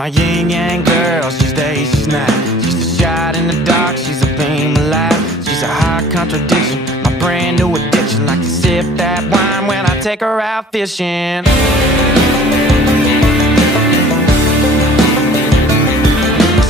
my yin yang girl, she's day, she's night. She's a shot in the dark, she's a beam of light. She's a hot contradiction, my brand new addiction. I can sip that wine when I take her out fishing.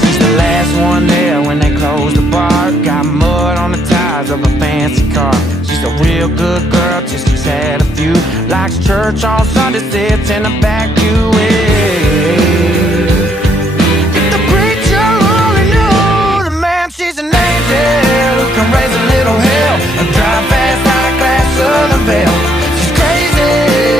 She's the last one there when they close the bar. Got mud on the tires of a fancy car. She's a real good girl, just she's had a few. Likes church on Sunday, sits in the back pew. If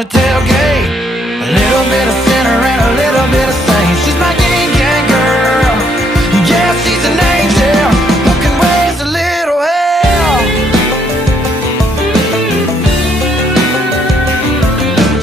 the tailgate. A little bit of sinner and a little bit of saint. She's my yin yang girl. Yeah, she's an angel who can raise a little hell.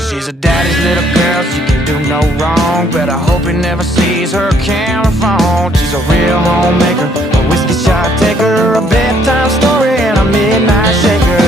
She's a daddy's little girl, she can do no wrong. But I hope he never sees her camera phone. She's a real homemaker, a whiskey shot taker, a bedtime story, and a midnight shaker.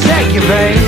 Shake it, babe.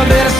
a bit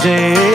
crazy